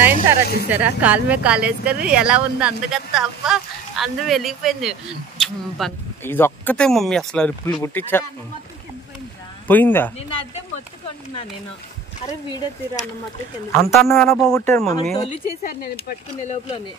నయనతార చూసారా? కాలు మీద కాలు వేసుకొని ఎలా ఉంది అందుకంత అవ్వ అందు వెలిగిపోయింది బంగ్ ఇది ఒక్కతే మమ్మీ అసలు అరుపులు పుట్టించా. పోయిందా? నేను అద్దె మొత్తుకుంటున్నా నేను. అరే వీడియో తీరా అన్న మొత్తం అంత అన్నం ఎలా పోగొట్టారు మమ్మీ? తొలి చేశారు నేను పట్టుకునే లోపలనే.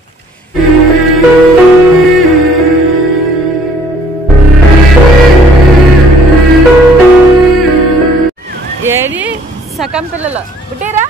ఏది? సగం పిల్లలు. బుడ్డేరా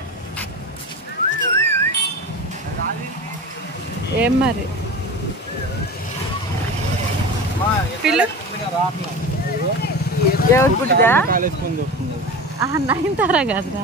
ఏం మరి? పిల్ల ఎవరు పుట్టిదా? నైన్ తారా కాదురా.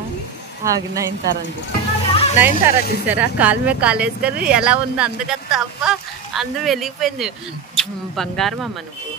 నైన్ నయనతార అని చెప్పి. నయనతార చూసారా? కాలు మీద కాలు ఎలా ఉంది అందుకంత అవ్వ అందు వెళ్ళిపోయింది బంగారం అమ్మ నువ్వు.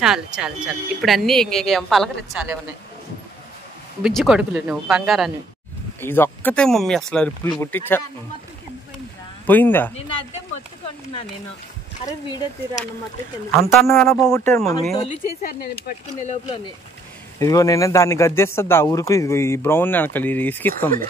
చాలు చాలు చాలు. ఇప్పుడు అన్నీ ఇంకేం పలకరించాలి ఉన్నాయి బుజ్జి కొడుకులు నువ్వు బంగారాన్ని. ఇది ఒక్కతే మమ్మీ అసలు రిప్పులు పుట్టించా పోయిందా? అంత అన్నం ఎలా పోగొట్టారు మమ్మీ. తొలి చేశారు నేను పట్టుకునే లోపలనే. ఇదిగో నేను దాన్ని గద్దెస్తుంది ఆ ఉరుకు ఇదిగో ఈ బ్రౌన్ వెనకాల ఇది ఇసుకిస్తుంది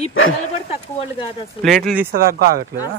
ఈ పిల్లలు కూడా తక్కువ వాళ్ళు కాదు అసలు. ప్లేట్లు తీసేదాకా ఆగట్లేదా?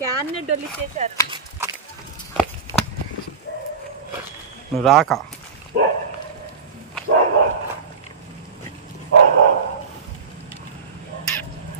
క్యాన్ నువ్వు రాక.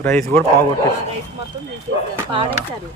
రైస్ కూడా పోగొట్టేసి రైస్ మొత్తం తీసేశారు పాడేశారు.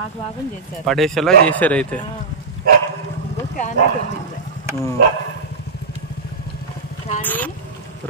ఆ భాగం చేశారు. పడేసేలా చేశారు అయితే.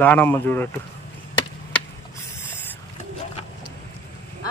రానమ్మ చూడట్టు.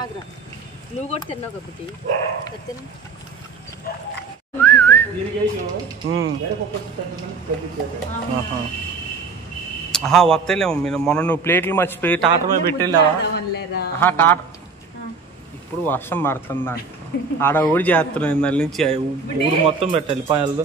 ఆగ్రా. నువ్వు కూడా తిన్నావు కాబట్టి వస్తలేము మీరు మొన్న నువ్వు ప్లేట్లు మర్చిపోయి పెట్టేళ్ళావా లేరా ఆహా టాట ఇప్పుడు వర్షం పడుతుందండి ఆడ ఊడి చేస్తున్నాయి దాని నుంచి. ఊరు మొత్తం పెట్టాలి పాయలతో.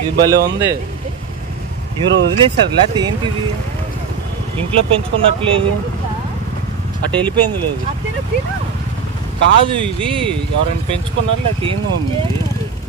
ఇది భలే ఉంది. ఎవరు వదిలేశారు లేకపోతే ఏంటిది? ఇంట్లో పెంచుకున్నట్లేదు అటు వెళ్ళిపోయింది లేదు. కాదు ఇది. ఎవరైనా పెంచుకున్నారు లేకపోతే ఏంది మమ్మీ ఇది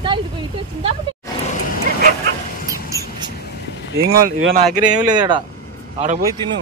దా, ఇదిగో ఇటు వచ్చిందా ఏం కావాలి ఇవి నా దగ్గర ఏమీ లేదు ఆడ ఆడ పోయి తిను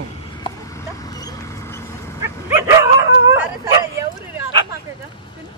సరే సరే ఎవరు ఇవి? అరమాకేగా. తిను.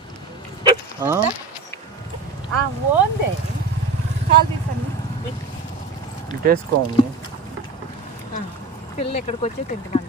ఆ? ఆ, ఓందే కాలు తీసండి ఇటు వేసుకో మమ్మీ పిల్లలు ఇక్కడికి వచ్చి తింటున్నాంట.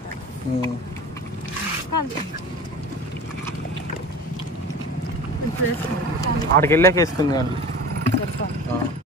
ఆడికి వెళ్ళాక వేసుకుంది.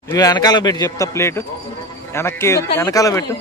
ఇవి వెనకాల పెట్టి చెప్తా ప్లేట్ వెనక్కి వెనకాల పెట్టు.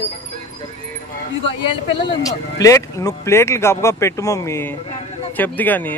ప్లేట్ నువ్వు ప్లేట్లు గబగబా పెట్టు మమ్మీ. చెప్ది కానీ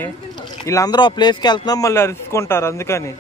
వీళ్ళందరూ ఆ ప్లేస్కి వెళ్తున్నాం మళ్ళీ అరుచుకుంటారు అందుకని.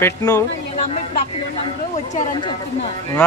పెట్టు నువ్వు.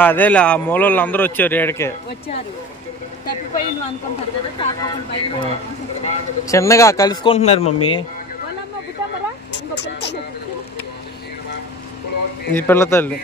అదేలే ఆ మూల అందరూ వచ్చారు. ఏడకే చిన్నగా కలుసుకుంటున్నారు మమ్మీ. ఇది పిల్ల తల్లి.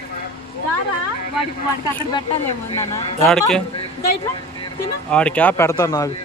వాడికి వాడికి అక్కడ పెట్టాలేమో నాన్న. ఆడికి? ఆడికి? ఆ పెడతా నాకు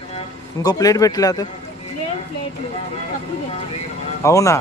ఇంకో ప్లేట్ పెట్టలేతే? లేదు ప్లేట్లు తక్కువ తెచ్చు అవునా?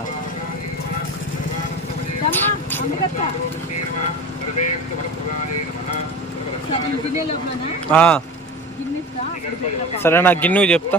సరే నా గిన్నె చెప్తా.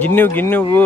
గిన్నె గిన్నెవు.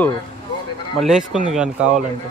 మళ్ళీ వేసుకుంది కానీ కావాలంటే.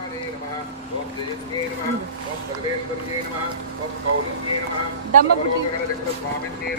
దమ్మ బుట్టి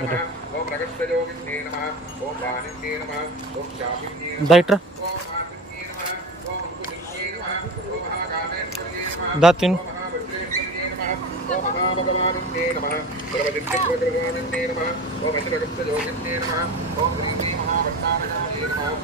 అదే. దా తిను.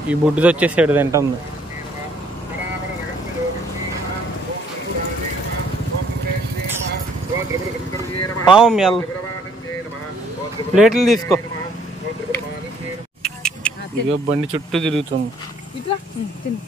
ఈ బుడ్డిది వచ్చేసాడు తింటుంది పావం మీ ప్లేట్లు తీసుకో. ఇగో బండి చుట్టూ తిరుగుతుంది. ఇట్లా? తిను.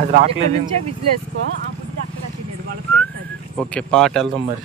అది రావట్లేదు. ఓకే పాట వెళ్దాం మరి.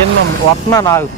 ఏందమ్మా? వస్తున్నా నాకు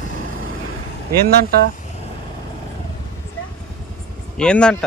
ఏందంట? ఏందంట?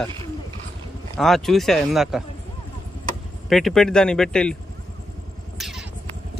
చూసా ఇందాక. పెట్టి పెట్టి దాన్ని పెట్టి వెళ్ళి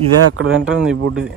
ఇదే అక్కడ తింటుంది ఈ బుడ్డిది.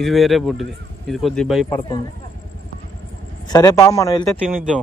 ఇది వేరే బుడ్డిది. ఇది కొద్దిగా భయపడుతుంది. సరే పా మనం వెళ్తే తినిద్దాం.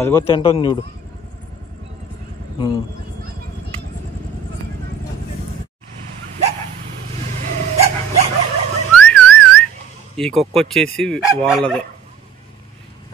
అదిగో తింటుంది చూడు. ఈ కుక్క వచ్చేసి వాళ్ళదే.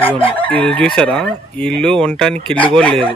వీళ్ళు చూసారా? వీళ్ళు ఉండటానికి ఇల్లు కూడా లేదు.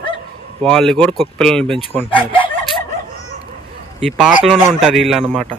వాళ్ళు కూడా కుక్క పిల్లల్ని పెంచుకుంటున్నారు. ఈ పాకలోనే ఉంటారు వీళ్ళు అనమాట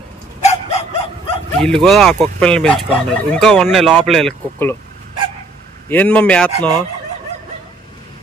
వీళ్ళు కూడా ఆ కుక్క పిల్లల్ని పెంచుకుంటున్నారు. ఇంకా ఉన్నాయి లోపల వీళ్ళకి కుక్కలు. ఏంది మమ్మీ వేస్తున్నావు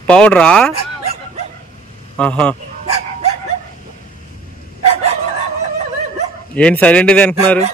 పౌడరా? ఆహా. ఏంటి సైలెంట్ తింటున్నారు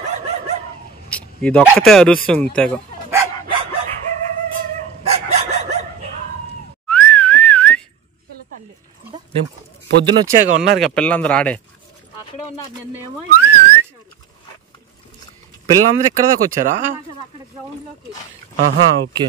ఇది ఒక్కతే అరుస్తుంది తెగ పిల్ల తల్లి నేను పొద్దున వచ్చాక ఉన్నారు కదా పిల్లలందరూ ఆడే పిల్లలందరూ ఇక్కడ దాకా వచ్చారా? ఆహా ఓకే.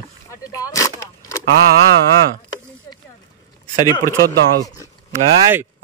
సరే ఇప్పుడు చూద్దాం.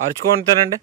అరుచుకుంటారండి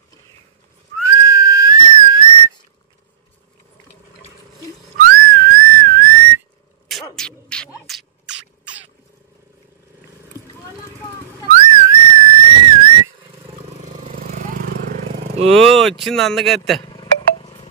ఓ వచ్చింది అందగత్తే.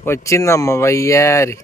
వచ్చిందమ్మ వయ్యారి.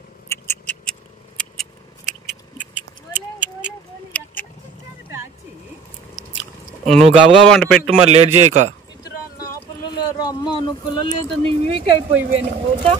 నువ్వు గబగబా అంట పెట్టు మరి లేట్ చేయక. ఇద్దరు నా పిల్లలు లేరు అమ్మ నువ్వు పిల్లలు లేదు నీ వీక్ అయిపోయి నువ్వు పోతా.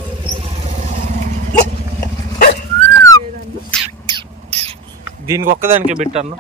దీనికి ఒక్కదానికే పెట్టాను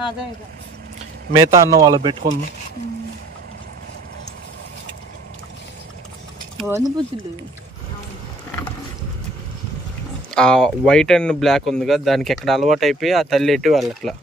మిగతా అన్న వాళ్ళు పెట్టుకుందాం. ఆ వైట్ అండ్ బ్లాక్ ఉంది కదా దానికి ఎక్కడ అలవాటు అయిపోయి ఆ తల్లి ఎటు వెళ్ళట్లా.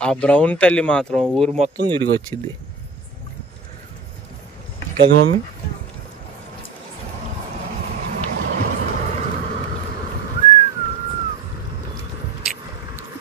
ఆ బ్రౌన్ తల్లి మాత్రం ఊరు మొత్తం తిరిగి వచ్చింది. కదా మమ్మీ?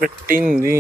పెట్టింది.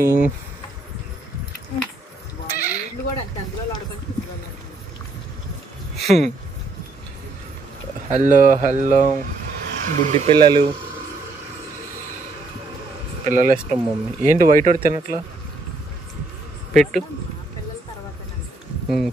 కూడా అంతే అందులో ఆడుకొని హ్మ్. Hello hello. బుడ్డి పిల్లలు. పిల్లలు ఇష్టం మమ్మీ. ఏంటి వైట్ వాడు తినట్లా? పెట్టు.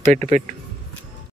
పెట్టు పెట్టు.